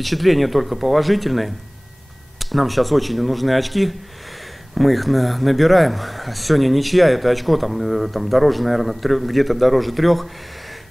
Впечатления только положительные. Нам сейчас очень нужны очки. Мы их на, набираем. Сегодня ничья, это очко там, э, там дороже, наверное, где-то дороже трех.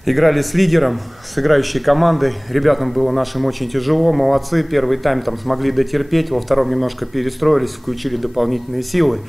Играли с лидером, с играющей командой. Ребятам было нашим очень тяжело, молодцы. Первый тайм там смогли дотерпеть, во втором немножко перестроились, включили дополнительные силы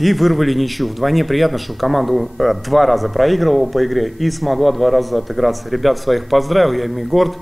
и вырвали ничью. Вдвойне приятно, что команда э, два раза проигрывала по игре и смогла два раза отыграться. Ребят своих поздравил, я ими горд,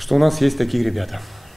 что у нас есть такие ребята.